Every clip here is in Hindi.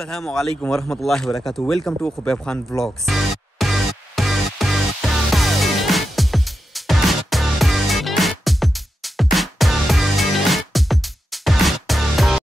Assalamualaikum warahmatullahi wabarakatuh. Welcome to Khubeb Khan Vlogs.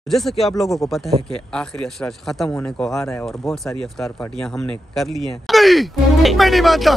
जैसा कि आप लोगों को पता है कि आखिरी अशरा ख़त्म होने को आ रहा है और बहुत सारी अफ्तार पार्टियाँ हमने कर ली हैं नहीं मैं नहीं मानता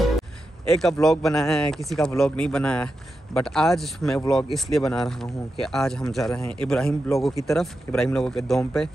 एक का व्लॉग बनाया है किसी का ब्लॉग नहीं बनाया बट आज मैं व्लॉग इसलिए बना रहा हूँ कि आज हम जा रहे हैं इब्राहिम लोगों की तरफ़ इब्राहिम लोगों के दोम पे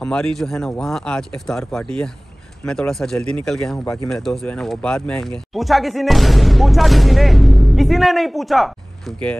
हमारी जो है ना वहाँ आज इफ्तार पार्टी है। मैं थोड़ा सा जल्दी निकल गया हूँ बाकी मेरे दोस्त जो है ना वो बाद में आएँगे। पूछा किसी ने? पूछा किसी ने? किसी ने नहीं पूछा? क्योंकि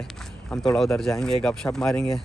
हम थोड़ा उधर जाएँगे गपशप मारेंगे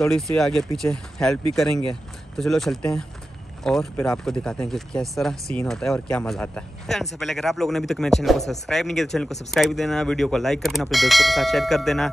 थोड़ी सी आगे पीछे हेल्प भी करेंगे। तो चलो चलते हैं। और फिर आपको दिखाते हैं कि किस तरह सीन होता है और क्या मज़ा आता है। जाने से पहले अगर आप लोगों ने अभी तक मेरे चैनल को सब्सक्राइब नहीं किया तो चैनल को सब्सक्राइब देना वीडियो को लाइक कर देना अपने दोस्तों के साथ शेयर कर देना।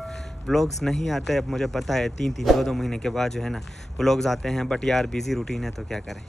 ब्लॉग्स नहीं आते अब मुझे पता है तीन तीन दो दो महीने के बाद जो है ना ब्लॉग्स आते हैं बट यार बिज़ी रूटीन है तो क्या करें?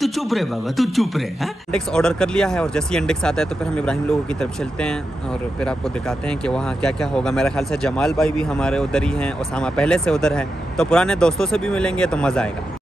तू चुप रहे बाबा तू चुप रहे हैं? इंडेक्स ऑर्डर कर लिया है और जैसे ही इंडेक्स आता है तो फिर हम इब्राहिम लोगों की तरफ़ चलते हैं और फिर आपको दिखाते हैं कि वहाँ क्या क्या होगा। मेरे ख्याल से जमाल भाई भी हमारे उधर ही हैं और सामा पहले से उधर है तो पुराने दोस्तों से भी मिलेंगे तो मज़ा आएगा।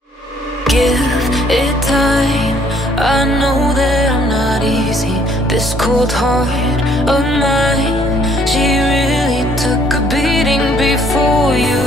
Give it time. I know that I'm not easy. This cold heart of mine, she really took a beating before you.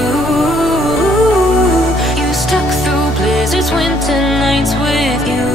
You stuck through blizzards, winter nights with you.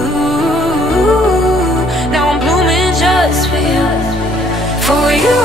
Now I'm blooming just for you, for you.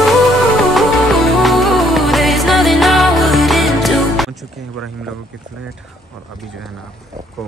There's nothing I wouldn't do. पहुँच चुके हैं इब्राहिम लोगों की फ्लैट और अभी जो है ना आपको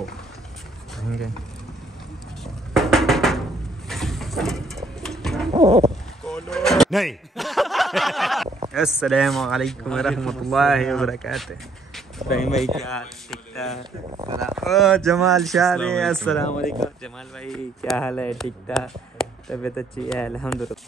कहेंगे नहीं अस्सलाम वालेकुम रहमतुल्लाहि व बरकातहू इब्राहिम भाई क्या ओ जमाल शाह रे अस्सलाम वालेकुम जमाल भाई क्या हाल है ठीक ठाक तबीयत अच्छी है अल्हम्दुलिल्लाह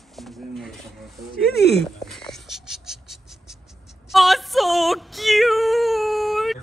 Oh, so cute!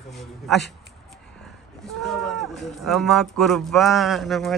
अम्मा कुर्बान अम्मा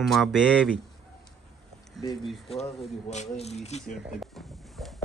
अम्मा बेबी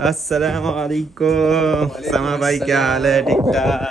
अस्सलाम वालेकुम समा भाई क्या हाल है ठीक ठाक?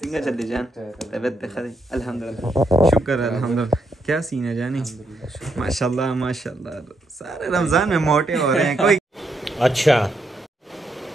सिंगा चल जान तबीयत खरी अल्हम्दुलिल्लाह शुक्र अल्हम्दुलिल्लाह क्या सीन है जानी माशाल्लाह माशाल्लाह सारे रमज़ान में मोटे हो रहे हैं कोई अच्छा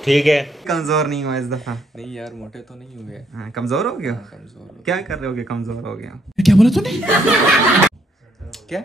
ठीक है। कमज़ोर नहीं हुआ इस दफ़ा। नहीं यार मोटे तो नहीं हुए। हाँ, कमज़ोर हो गया कमज़ोर क्या कर रहे हो कि कमज़ोर हो गया क्या बोला तूने? क्या?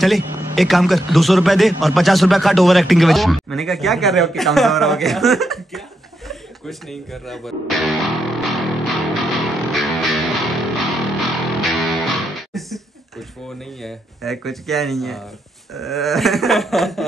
चले एक काम कर दो सौ रुपए दे और पचास रुपए काट ओवर एक्टिंग के वजह मैंने कहा क्या कर रहे हो कि कमज़ोर हो गया कुछ नहीं कर रहा बस। कुछ वो नहीं है। है कुछ क्या नहीं है।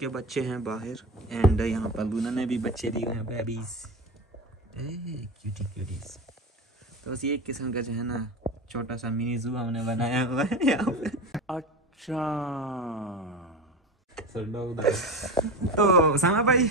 के बच्चे हैं बाहर एंड यहाँ पर लूना ने भी बच्चे दिए हैं बेबीज क्यूटी क्यूटीज तो बस ये एक किस्म का जो है ना छोटा सा मिनी जू हमने बनाया हुआ है यहाँ पे। उधर तो उसामा भाई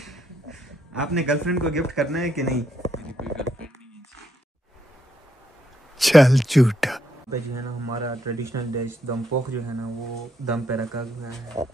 आपने गर्लफ्रेंड को गिफ्ट करना है कि नहीं? मेरी कोई गर्लफ्रेंड नहीं है चल झूठा। भाई जो है ना हमारा ट्रेडिशनल डिश दम पोख जो है ना वो दम पे रखा हुआ है।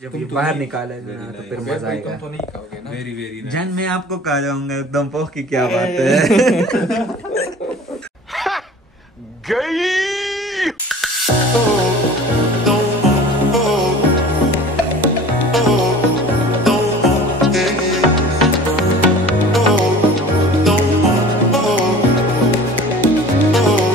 जब ये बाहर निकाला जाए तो फिर मज़ा तुम आएगा। तो नहीं खाओगे ना। वेरी वेरी जन मैं आपको कहा जाऊँगा एकदम पोख की क्या बात है? शाह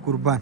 माँ कुर्बान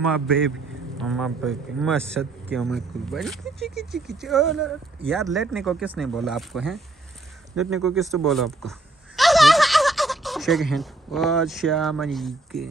माँ बेबी माँ बेबी माँ सद के माँ कुर्बान किची किची किची। यार लेटने को किसने बोला आपको हैं लेटने को किसने बोला आपको शेक हैंड ओ शाह मनी के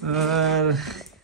और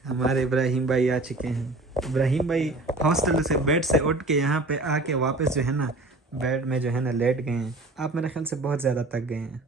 हमारे इब्राहिम भाई आ चुके हैं। इब्राहिम भाई हॉस्टल से, बेड से उठ के यहाँ पे आके वापस जो है ना बेड में जो है ना लेट गए हैं। आप मेरे ख्याल से बहुत ज़्यादा थक गए हैं।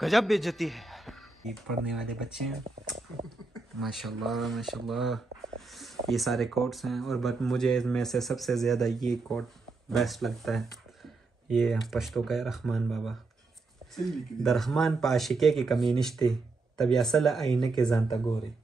गजब बेइज्जती है। ये पढ़ने वाले बच्चे हैं। माशाल्लाह माशाल्लाह। ये सारे कोट्स हैं और बट मुझे इसमें से सबसे ज़्यादा ये कोट बेस्ट लगता है। ये पश्तो का है रहमान बाबा। दरहमान पाशिके की कमी निश्ते तभी असल आईने के जानता गोरे।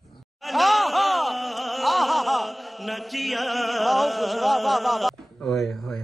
ओए ओए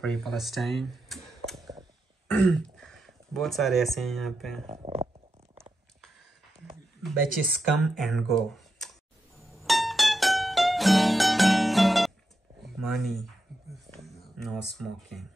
प्री पैलेस्टाइन बहुत सारे ऐसे हैं यहाँ पे batches come and go money no smoking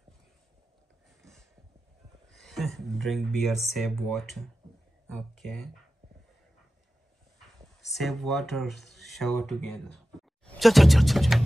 drink beer save water. Okay save shower together. चल चल चल चल चल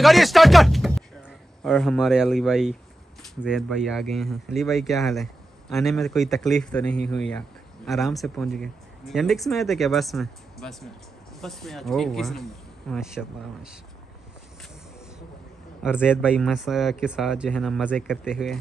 गाड़ी स्टार्ट कर। और हमारे अली भाई जैद भाई आ गए हैं। अली भाई क्या हाल है? आने में कोई तकलीफ़ तो नहीं हुई आप आराम से पहुँच गए। यंडिक्स में आए थे क्या? बस में? बस में। बस में ओह, इक्कीस नंबर? माशाल्लाह माशा और जैद भाई मसा के साथ जो है ना मज़े करते हुए।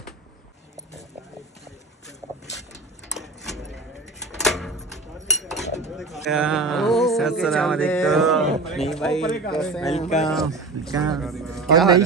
वेलकम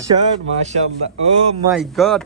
शर्ट माशाल्लाह ओह माय गॉड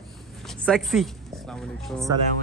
सेक्सी अस्सलाम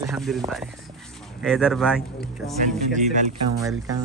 अल्हम्दुलिल्लाह हैदर भाई जी वेलकम वेलकम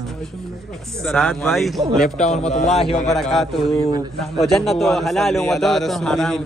साद भाई लेफ़्ट रहमतुल्लाहि व बरकातहू व जन्नतु हलाल व हराम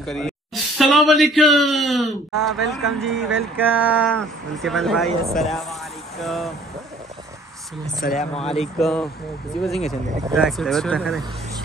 अस्सलाम वालेकुम वेलकम जी वेलकम मुनसिपल भाई अस्सलाम वालेकुम चल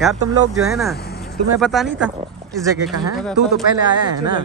यार तुम लोग जो है ना तुम्हें पता नहीं था इस जगह का है? तू तो पहले आया है ना।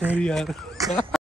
सॉरी यार।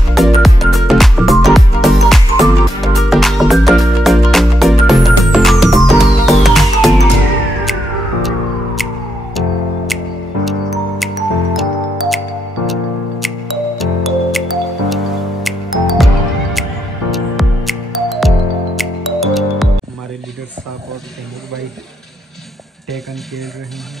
खेल रहे हैं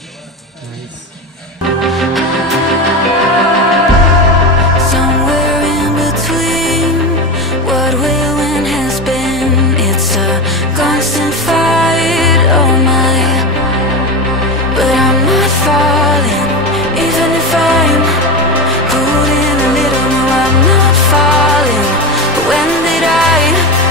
nice Somewhere in between what will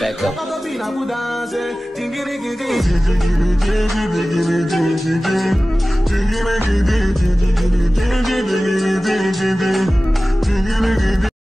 Aspetta.